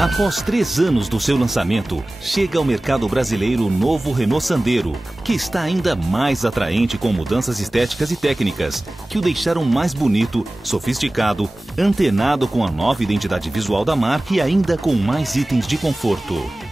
Após três anos do seu lançamento, chega ao mercado brasileiro o novo Renault Sandero, que está ainda mais atraente com mudanças estéticas e técnicas, que o deixaram mais bonito, sofisticado, antenado com a nova identidade visual da marca e ainda com mais itens de conforto.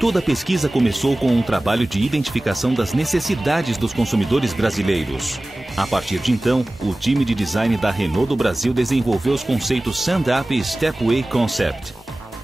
Toda a pesquisa começou com um trabalho de identificação das necessidades dos consumidores brasileiros. A partir de então, o time de design da Renault do Brasil desenvolveu os conceitos Stand Up e Stepway Concept,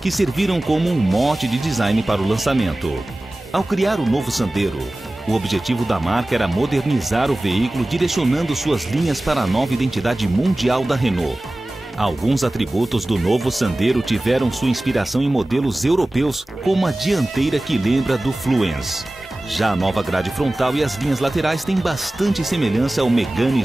que serviram como um mote de design para o lançamento. Ao criar o novo Sandero, o objetivo da marca era modernizar o veículo direcionando suas linhas para a nova identidade mundial da Renault. Alguns atributos do novo Sandero tiveram sua inspiração em modelos europeus, como a dianteira que lembra do Fluence. Já a nova grade frontal e as linhas laterais têm bastante semelhança ao Megane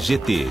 GT.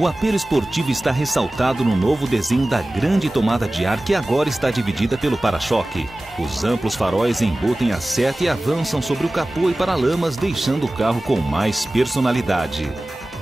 O apelo esportivo está ressaltado no novo desenho da grande tomada de ar que agora está dividida pelo para-choque. Os amplos faróis embutem a seta e avançam sobre o capô e paralamas, deixando o carro com mais personalidade.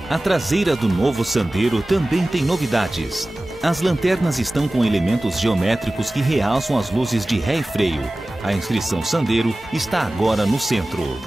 A traseira do novo Sandero também tem novidades. As lanternas estão com elementos geométricos que realçam as luzes de ré e freio. A inscrição Sandero está agora no centro.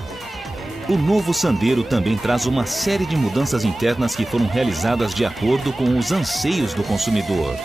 O novo Sandero também traz uma série de mudanças internas que foram realizadas de acordo com os anseios do consumidor.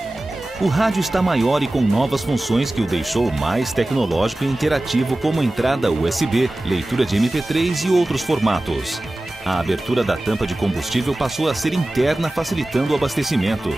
O rádio está maior e com novas funções que o deixou mais tecnológico e interativo, como entrada USB, leitura de MP3 e outros formatos. A abertura da tampa de combustível passou a ser interna, facilitando o abastecimento.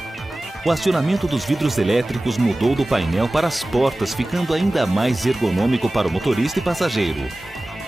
O acionamento dos vidros elétricos mudou do painel para as portas, ficando ainda mais ergonômico para o motorista e passageiro.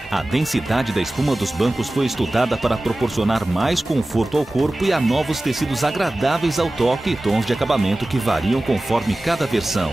A densidade da espuma dos bancos foi estudada para proporcionar mais conforto ao corpo e a novos tecidos agradáveis ao toque e tons de acabamento que variam conforme cada versão.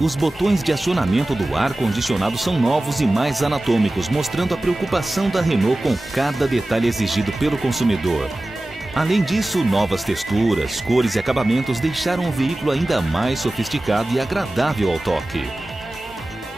Os botões de acionamento do ar-condicionado são novos e mais anatômicos, mostrando a preocupação da Renault com cada detalhe exigido pelo consumidor. Além disso, novas texturas, cores e acabamentos deixaram o veículo ainda mais sofisticado e agradável ao toque.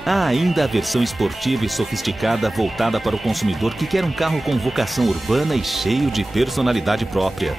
Há ainda a versão esportiva e sofisticada voltada para o consumidor que quer um carro com vocação urbana e cheio de personalidade própria.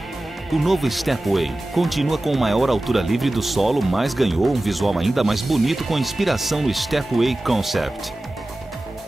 O novo Stepway continua com maior altura livre do solo, mas ganhou um visual ainda mais bonito com inspiração no Stepway Concept.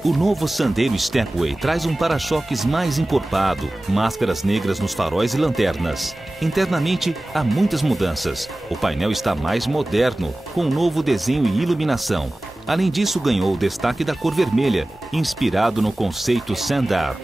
O novo Sandero Stepway traz um para-choques mais encorpado, máscaras negras nos faróis e lanternas. Internamente, há muitas mudanças. O painel está mais moderno, com novo desenho e iluminação, Além disso, ganhou o destaque da cor vermelha, inspirado no conceito Sand-Up.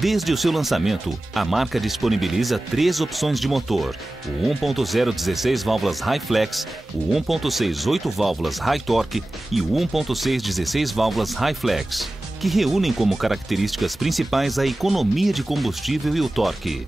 Desde o seu lançamento, a marca disponibiliza três opções de motor: o 1.0 16 válvulas High Flex, o 1.6 8 válvulas High Torque e o 1.6 16 válvulas High Flex, que reúnem como características principais a economia de combustível e o torque.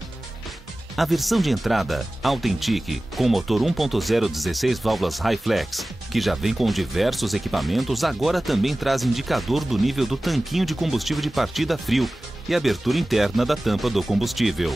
A versão de entrada, Authentic, com motor 1.0 16 válvulas High Flex, que já vem com diversos equipamentos, agora também traz indicador do nível do tanquinho de combustível de partida frio e abertura interna da tampa do combustível.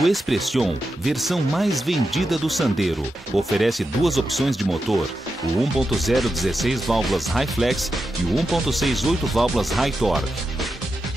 O Expression, versão mais vendida do Sandero, oferece duas opções de motor, o 1.0 16 válvulas High Flex e o 1.6 8 válvulas High Torque.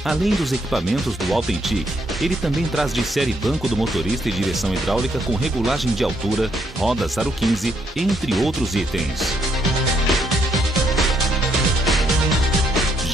Além dos equipamentos do Authentic, ele também traz de série banco do motorista e direção hidráulica com regulagem de altura, rodas aro 15, entre outros itens.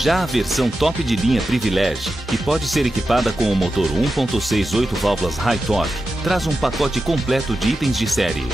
Já a versão top de linha Privilege, que pode ser equipada com o motor 1.6 8 válvulas High Torque, traz um pacote completo de itens de série.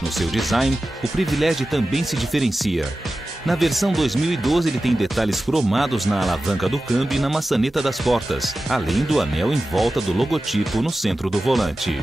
No seu design, o Privilege também se diferencia. Na versão 2012, ele tem detalhes cromados na alavanca do câmbio e na maçaneta das portas, além do anel em volta do logotipo no centro do volante.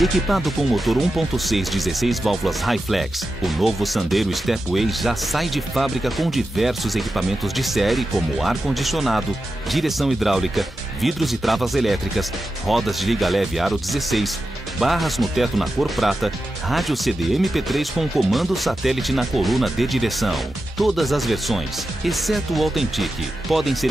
Equipado com motor 1.6 16 válvulas High Flex, o novo Sandero Stepway já sai de fábrica com diversos equipamentos de série como ar-condicionado, direção hidráulica, vidros e travas elétricas, rodas de liga leve aro 16, barras no teto na cor prata, rádio CD MP3 com comando satélite na coluna de direção. Todas as versões, exceto o Authentic, podem ser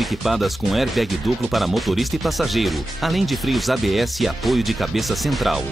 equipadas com airbag duplo para motorista e passageiro, além de freios ABS e apoio de cabeça central.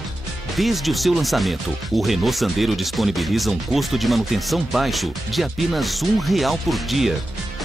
Desde o seu lançamento, o Renault Sandero disponibiliza um custo de manutenção baixo de apenas um real por dia.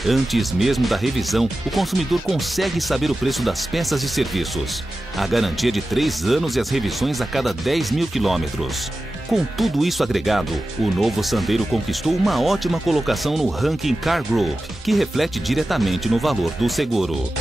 Antes mesmo da revisão, o consumidor consegue saber o preço das peças e serviços. A garantia de 3 anos e as revisões a cada 10 mil quilômetros. Com tudo isso agregado, o novo Sandero conquistou uma ótima colocação no ranking Car Group, que reflete diretamente no valor do seguro.